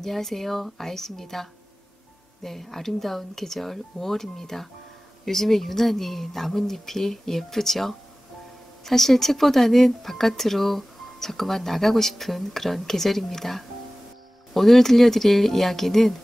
안녕하세요. 아이스입니다. 네, 아름다운 계절 5월입니다. 요즘에 유난히 나뭇잎이 예쁘죠? 사실 책보다는 바깥으로 자꾸만 나가고 싶은 그런 계절입니다. 오늘 들려드릴 이야기는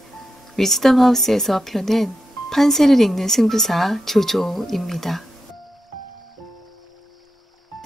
위즈덤 하우스에서 펴낸 판세를 읽는 승부사 조조입니다.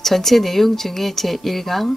전체 내용 중에 제1강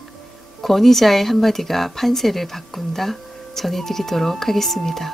권위자의 한마디가 판세를 바꾼다 전해드리도록 하겠습니다.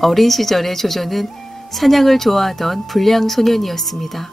어린 시절의 조조는 사냥을 좋아하던 불량 소년이었습니다.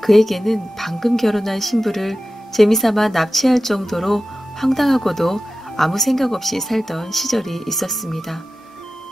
그에게는 방금 결혼한 신부를 재미삼아 납치할 정도로 황당하고도 아무 생각 없이 살던 시절이 있었습니다.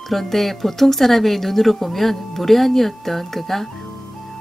그런데 보통 사람의 눈으로 보면 무례한이었던 그가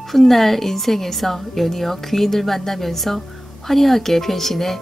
훗날 인생에서 연이어 귀인을 만나면서 화려하게 변신해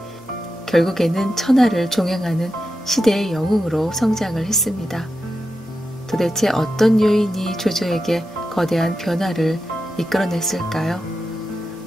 결국에는 천하를 종행하는 시대의 영웅으로 성장을 했습니다. 도대체 어떤 요인이 조조에게 거대한 변화를 이끌어냈을까요?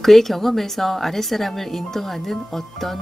그의 경험에서 아랫사람을 인도하는 어떤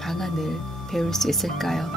방안을 배울 수 있을까요?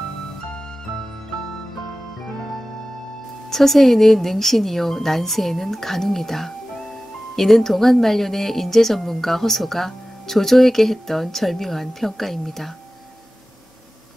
처세에는 능신이요 난세에는 간웅이다. 이는 동안 말년의 인재 전문가 허소가 조조에게 했던 절묘한 평가입니다.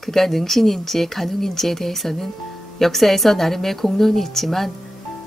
그가 능신인지 가능인지에 대해서는 역사에서 나름의 공론이 있지만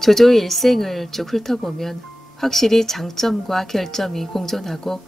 조조의 일생을 쭉 훑어보면 확실히 장점과 결점이 공존하고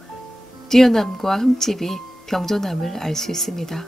뛰어남과 흠집이 병존함을 알 수 있습니다.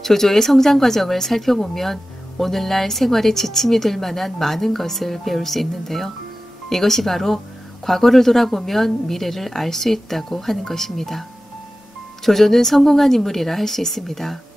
조조의 성장 과정을 살펴보면 오늘날 생활에 지침이 될 만한 많은 것을 배울 수 있는데요. 이것이 바로 과거를 돌아보면 미래를 알 수 있다고 하는 것입니다. 조조는 성공한 인물이라 할 수 있습니다.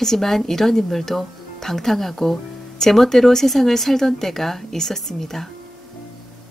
하지만 이런 인물도 방탕하고 제멋대로 세상을 살던 때가 있었습니다.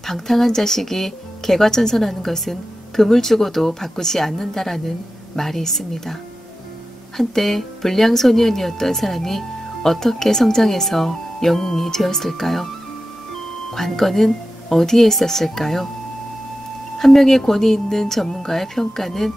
방탕한 자식이 개과천선하는 것은 금을 주고도 바꾸지 않는다라는 말이 있습니다. 한때 불량 소년이었던 사람이 어떻게 성장해서 영웅이 되었을까요? 관건은 어디에 있었을까요? 한 명의 권위 있는 전문가의 평가는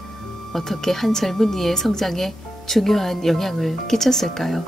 어떻게 한 젊은이의 성장에 중요한 영향을 끼쳤을까요?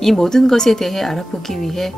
이 모든 것에 대해 알아보기 위해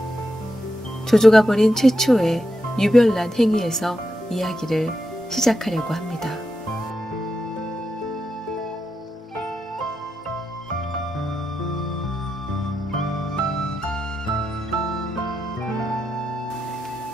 조조가 벌인 최초의 유별난 행위에서 이야기를 시작하려고 합니다.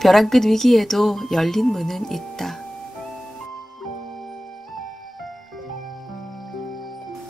벼랑 끝 위기에도 열린 문은 있다.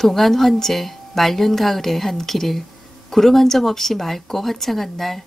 동안 환제 말년 가을의 한 길일 구름 한 점 없이 맑고 화창한 날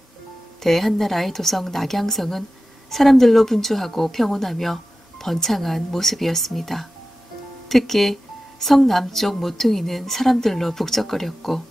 대한나라의 도성 낙양성은 사람들로 분주하고 평온하며 번창한 모습이었습니다. 특히 성 남쪽 모퉁이는 사람들로 북적거렸고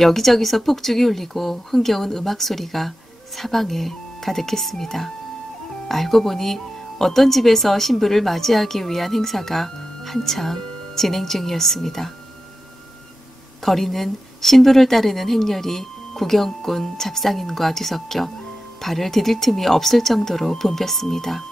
여기저기서 폭죽이 울리고 흥겨운 음악 소리가 사방에 가득했습니다. 알고 보니 어떤 집에서 신부를 맞이하기 위한 행사가 한창 진행 중이었습니다. 거리는 신부를 따르는 행렬이 구경꾼 잡상인과 뒤섞여 발을 디딜 틈이 없을 정도로 붐볐습니다.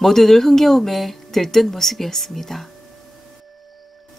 모두들 흥겨움에 들뜬 모습이었습니다.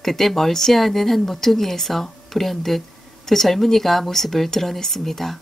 그때 멀지 않은 한 모퉁이에서 불현듯 두 젊은이가 모습을 드러냈습니다.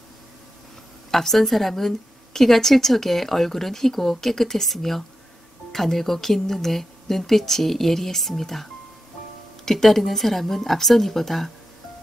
앞선 사람은 키가 칠척에 얼굴은 희고 깨끗했으며 가늘고 긴 눈에 눈빛이 예리했습니다. 뒤따르는 사람은 앞선 이보다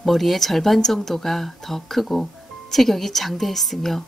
머리의 절반 정도가 더 크고 체격이 장대했으며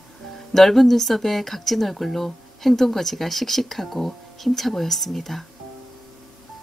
넓은 눈썹에 각진 얼굴로 행동거지가 씩씩하고 힘차 보였습니다.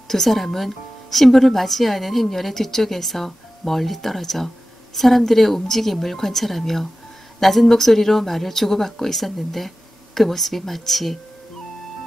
두 사람은 신부를 맞이하는 행렬의 뒤쪽에서 멀리 떨어져 사람들의 움직임을 관찰하며 낮은 목소리로 말을 주고받고 있었는데 그 모습이 마치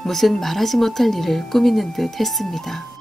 무슨 말하지 못할 일을 꾸미는 듯 했습니다.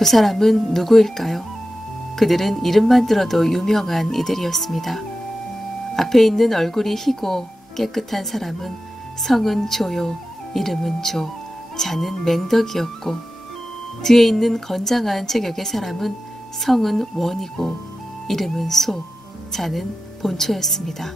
두 사람은 누구일까요? 그들은 이름만 들어도 유명한 이들이었습니다. 앞에 있는 얼굴이 희고 깨끗한 사람은 성은 조요, 이름은 조, 자는 맹덕이었고 뒤에 있는 건장한 체격의 사람은 성은 원이고 이름은 소, 자는 본초였습니다.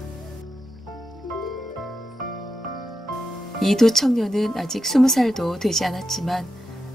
이 두 청년은 아직 스무 살도 되지 않았지만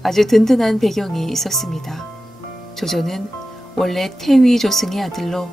아주 든든한 배경이 있었습니다. 조조는 원래 태위 조승의 아들로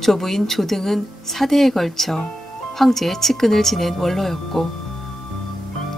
조부인 조등은 사대에 걸쳐 황제의 측근을 지낸 원로였고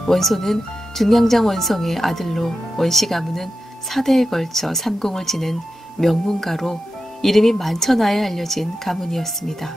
원소는 중량장 원성의 아들로 원씨 가문은 사대에 걸쳐 삼공을 지낸 명문가로 이름이 만천하에 알려진 가문이었습니다.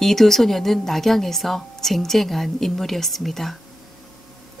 이 두 소녀는 낙양에서 쟁쟁한 인물이었습니다.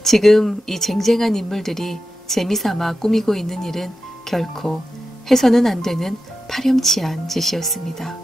지금 이 쟁쟁한 인물들이 재미삼아 꾸미고 있는 일은 결코 해서는 안 되는 파렴치한 짓이었습니다.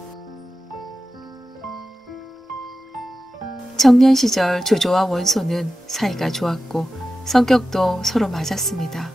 청년 시절 조조와 원소는 사이가 좋았고 성격도 서로 맞았습니다.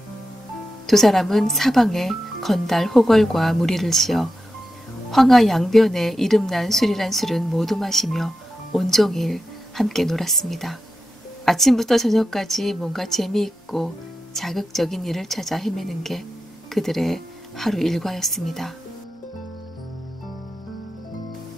두 사람은 사방에 건달 호걸과 무리를 지어 황하 양변에 이름난 술이란 술은 모두 마시며 온종일 함께 놀았습니다. 아침부터 저녁까지 뭔가 재미있고 자극적인 일을 찾아 헤매는 게 그들의 하루 일과였습니다.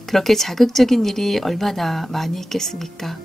그렇게 자극적인 일이 얼마나 많이 있겠습니까?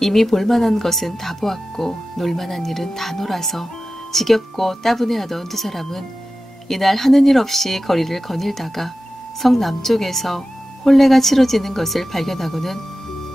이미 볼만한 것은 다 보았고 놀만한 일은 다 놀아서 지겹고 따분해하던 두 사람은 이날 하는 일 없이 거리를 거닐다가 성 남쪽에서 혼례가 치러지는 것을 발견하고는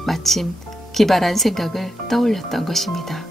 마침 기발한 생각을 떠올렸던 것입니다.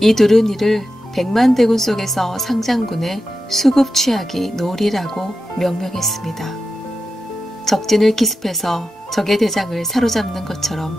이 둘은 이를 백만 대군 속에서 상장군의 수급 취하기 놀이라고 명명했습니다. 적진을 기습해서 적의 대장을 사로잡는 것처럼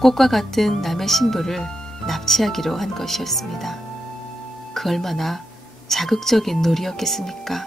꽃과 같은 남의 신부를 납치하기로 한 것이었습니다. 그 얼마나 자극적인 놀이였겠습니까?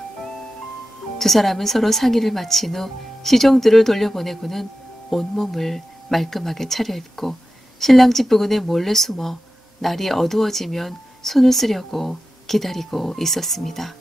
두 사람은 서로 상의를 마친 후 시종들을 돌려보내고는 온몸을 말끔하게 차려입고 신랑 집 부근에 몰래 숨어 날이 어두워지면 손을 쓰려고 기다리고 있었습니다.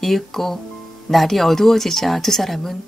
이윽고 날이 어두워지자 두 사람은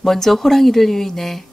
먼저 호랑이를 유인해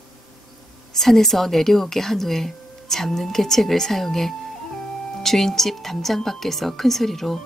산에서 내려오게 한 후에 잡는 계책을 사용해 주인집 담장 밖에서 큰 소리로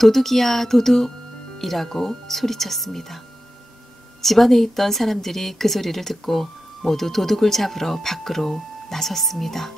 도둑이야 도둑이라고 소리쳤습니다. 집안에 있던 사람들이 그 소리를 듣고 모두 도둑을 잡으러 밖으로 나섰습니다.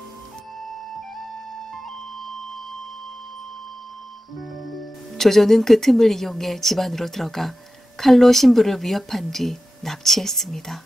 조조는 그 틈을 이용해 집 안으로 들어가 칼로 신부를 위협한 뒤 납치했습니다.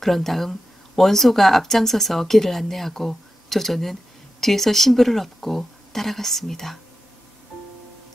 그런 다음 원소가 앞장서서 길을 안내하고 조조는 뒤에서 신부를 업고 따라갔습니다.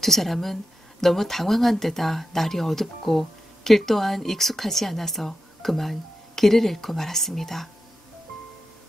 두 사람은 너무 당황한 데다 날이 어둡고 길 또한 익숙하지 않아서 그만 길을 잃고 말았습니다.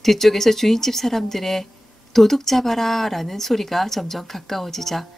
뒤쪽에서 주인집 사람들의 도둑 잡아라 라는 소리가 점점 가까워지자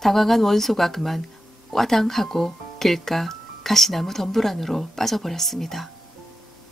당황한 원소가 그만 꽈당하고 길가 가시나무 덤불 안으로 빠져버렸습니다.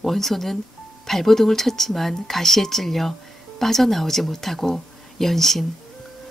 원소는 발버둥을 쳤지만 가시에 찔려 빠져나오지 못하고 연신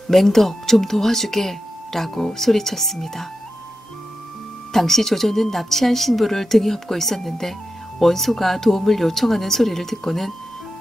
맹덕 좀 도와주게 라고 소리쳤습니다. 당시 조조는 납치한 신부를 등에 업고 있었는데 원소가 도움을 요청하는 소리를 듣고는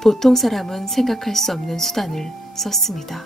보통 사람은 생각할 수 없는 수단을 썼습니다.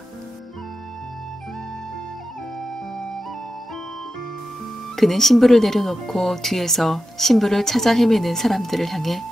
그는 신부를 내려놓고 뒤에서 신부를 찾아 헤매는 사람들을 향해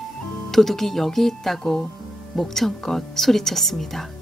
도둑이 여기 있다고 목청껏 소리쳤습니다.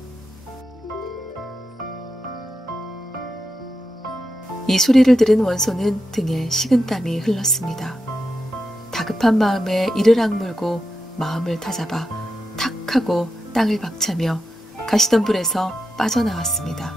이 소리를 들은 원소는 등에 식은땀이 흘렀습니다. 다급한 마음에 이를 악물고 마음을 다잡아 탁 하고 땅을 박차며 가시덤 불에서 빠져나왔습니다.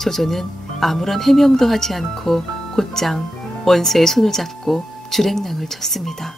조조는 아무런 해명도 하지 않고 곧장 원수의 손을 잡고 주랭랑을 쳤습니다.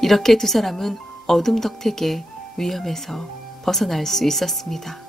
이렇게 두 사람은 어둠 덕택의 위험에서 벗어날 수 있었습니다.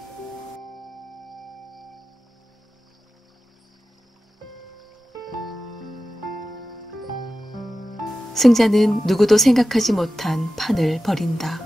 승자는 누구도 생각하지 못한 판을 벌인다.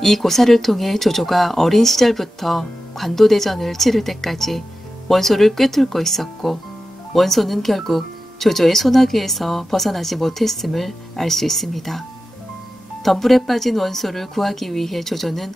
이 고사를 통해 조조가 어린 시절부터 관도대전을 치를 때까지 원소를 꿰뚫고 있었고 원소는 결국 조조의 소나귀에서 벗어나지 못했음을 알 수 있습니다. 덤불에 빠진 원소를 구하기 위해 조조는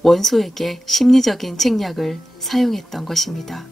원소에게 심리적인 책략을 사용했던 것입니다.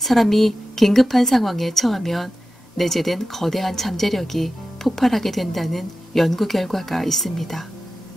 사람이 긴급한 상황에 처하면 내재된 거대한 잠재력이 폭발하게 된다는 연구 결과가 있습니다.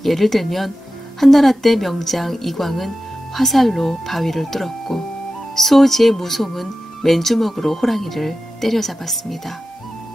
예를 들면 한나라 때 명장 이광은 화살로 바위를 뚫었고 수호지의 무송은 맨주먹으로 호랑이를 때려잡았습니다.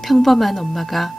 평범한 엄마가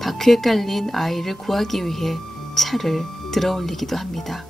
바퀴에 깔린 아이를 구하기 위해 차를 들어올리기도 합니다.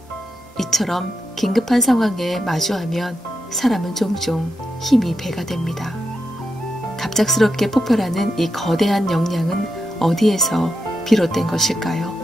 이처럼 긴급한 상황에 마주하면 사람은 종종 힘이 배가 됩니다. 갑작스럽게 폭발하는 이 거대한 역량은 어디에서 비롯된 것일까요?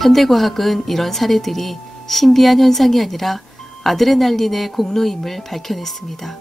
현대과학은 이런 사례들이 신비한 현상이 아니라 아드레날린의 공로임을 밝혀냈습니다.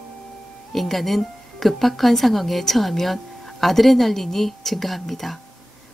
인간은 급박한 상황에 처하면 아드레날린이 증가합니다.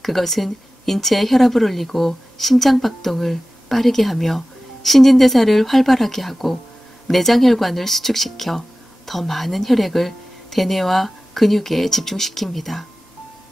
그것은 인체에 혈압을 올리고 심장 박동을 빠르게 하며 신진대사를 활발하게 하고 내장혈관을 수축시켜 더 많은 혈액을 대뇌와 근육에 집중시킵니다.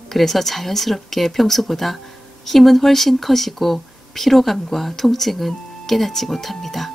그래서 자연스럽게 평소보다 힘은 훨씬 커지고 피로감과 통증은 깨닫지 못합니다.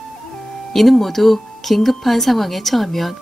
이는 모두 긴급한 상황에 처하면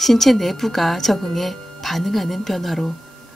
신체 내부가 적응해 반응하는 변화로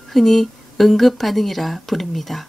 흔히 응급 반응이라 부릅니다.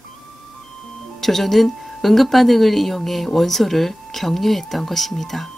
조조는 응급 반응을 이용해 원소를 격려했던 것입니다.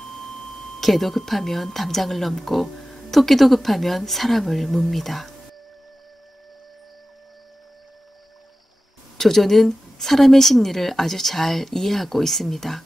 개도 급하면 담장을 넘고 토끼도 급하면 사람을 묻니다. 조조는 사람의 심리를 아주 잘 이해하고 있습니다.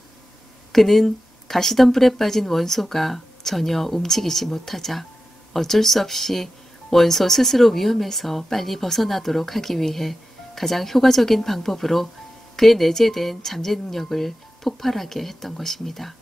그는 가시던 불에 빠진 원소가 전혀 움직이지 못하자 어쩔 수 없이 원소 스스로 위험해서 빨리 벗어나도록 하기 위해 가장 효과적인 방법으로 그의 내재된 잠재 능력을 폭발하게 했던 것입니다.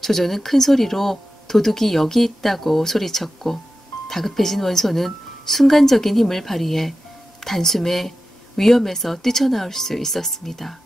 조조는 큰 소리로 도둑이 여기 있다고 소리쳤고 다급해진 원소는 순간적인 힘을 발휘해 단숨에 위험에서 뛰쳐나올 수 있었습니다.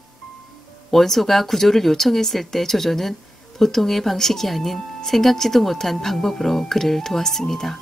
원소가 구조를 요청했을 때 조조는 보통의 방식이 아닌 생각지도 못한 방법으로 그를 도왔습니다.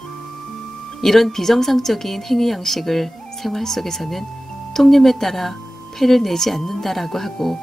이런 비정상적인 행위 양식을 생활 속에서는 통념에 따라 폐를 내지 않는다라고 하고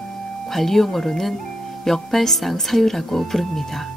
관리 용어로는 역발상 사유라고 부릅니다.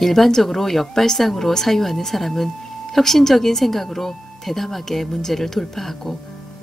일반적으로 역발상으로 사유하는 사람은 혁신적인 생각으로 대담하게 문제를 돌파하고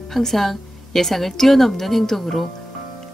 항상 예상을 뛰어넘는 행동으로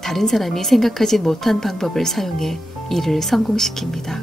다른 사람이 생각하지 못한 방법을 사용해 일을 성공시킵니다.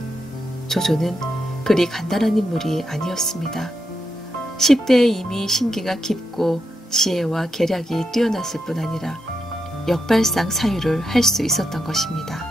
조조는 그리 간단한 인물이 아니었습니다. 10대에 이미 심기가 깊고 지혜와 계략이 뛰어났을 뿐 아니라 역발상 사유를 할 수 있었던 것입니다.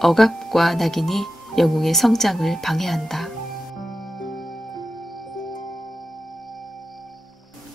억압과 낙인이 영웅의 성장을 방해한다.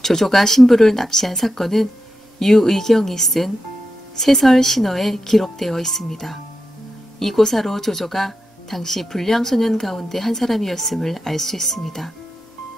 조조가 신부를 납치한 사건은 유의경이 쓴 세설 신어에 기록되어 있습니다. 이 고사로 조조가 당시 불량 소년 가운데 한 사람이었음을 알 수 있습니다.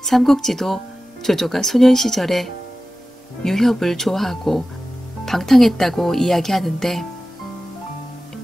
삼국지도 조조가 소년 시절에 유협을 좋아하고 방탕했다고 이야기하는데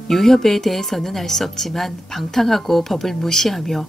유협에 대해서는 알 수 없지만 방탕하고 법을 무시하며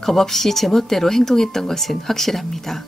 겁없이 제멋대로 행동했던 것은 확실합니다.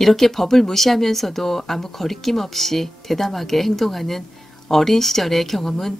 이렇게 법을 무시하면서도 아무 거리낌 없이 대담하게 행동하는 어린 시절의 경험은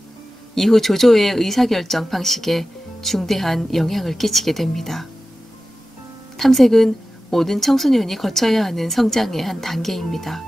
이후 조조의 의사결정 방식에 중대한 영향을 끼치게 됩니다. 탐색은 모든 청소년이 거쳐야 하는 성장의 한 단계입니다.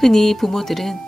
흔히 부모들은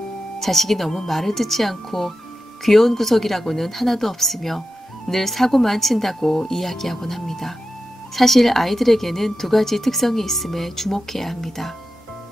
자식이 너무 말을 듣지 않고 귀여운 구석이라고는 하나도 없으며 늘 사고만 친다고 이야기하곤 합니다. 사실 아이들에게는 두 가지 특성이 있음에 주목해야 합니다.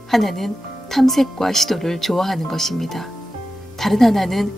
하나는 탐색과 시도를 좋아하는 것입니다. 다른 하나는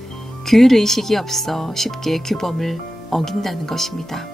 규율의식이 없어 쉽게 규범을 어긴다는 것입니다.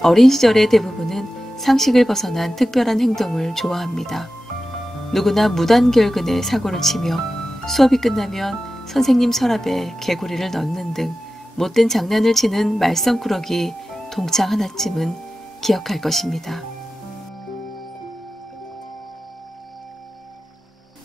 어린 시절의 대부분은 상식을 벗어난 특별한 행동을 좋아합니다. 누구나 무단결근에 사고를 치며 수업이 끝나면 선생님 서랍에 개구리를 넣는 등 못된 장난을 치는 말썽꾸러기 동창 하나쯤은 기억할 것입니다.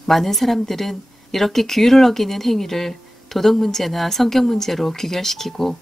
많은 사람들은 이렇게 규율을 어기는 행위를 도덕 문제나 성격 문제로 귀결시키고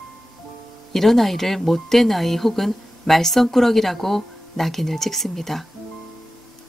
이런 아이를 못된 아이 혹은 말썽꾸러기라고 낙인을 찍습니다.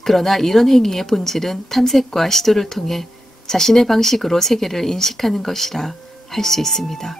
그러나 이런 행위의 본질은 탐색과 시도를 통해 자신의 방식으로 세계를 인식하는 것이라 할 수 있습니다.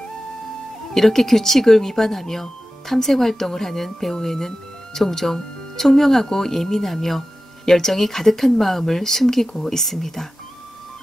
이렇게 규칙을 위반하며 탐색 활동을 하는 배우에는 종종 총명하고 예민하며 열정이 가득한 마음을 숨기고 있습니다.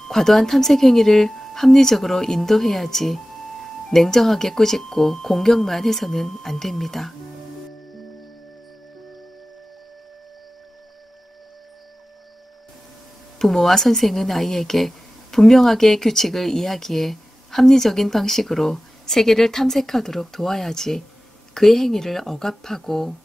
과도한 탐색 행위를 합리적으로 인도해야지 냉정하게 꾸짖고 공격만 해서는 안 됩니다. 부모와 선생은 아이에게 분명하게 규칙을 이야기해 합리적인 방식으로 세계를 탐색하도록 도와야지 그의 행위를 억압하고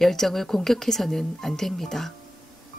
열정을 공격해서는 안 됩니다.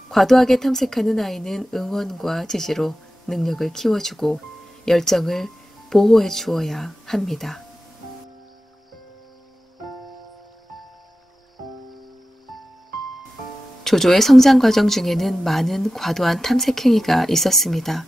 과도하게 탐색하는 아이는 응원과 지지로 능력을 키워주고 열정을 보호해 주어야 합니다. 조조의 성장 과정 중에는 많은 과도한 탐색 행위가 있었습니다.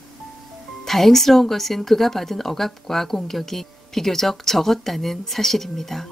다행스러운 것은 그가 받은 억압과 공격이 비교적 적었다는 사실입니다.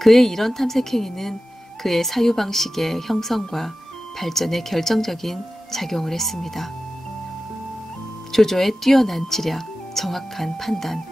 그의 이런 탐색 행위는 그의 사유 방식의 형성과 발전에 결정적인 작용을 했습니다. 조조의 뛰어난 지략, 정확한 판단,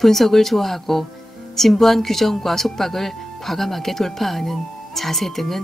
분석을 좋아하고 진부한 규정과 속박을 과감하게 돌파하는 자세 등은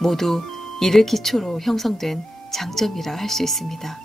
모두 이를 기초로 형성된 장점이라 할 수 있습니다.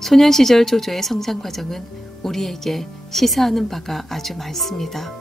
소년 시절 조조의 성장 과정은 우리에게 시사하는 바가 아주 많습니다.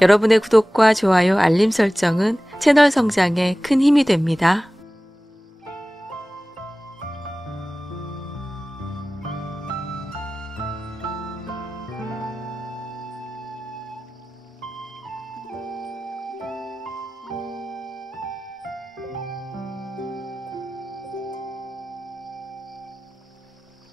여러분의 구독과 좋아요, 알림 설정은 채널 성장에 큰 힘이 됩니다.